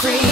free.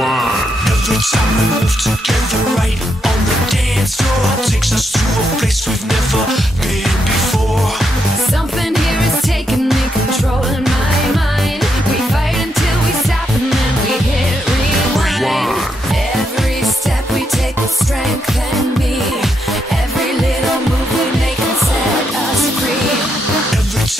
Everything.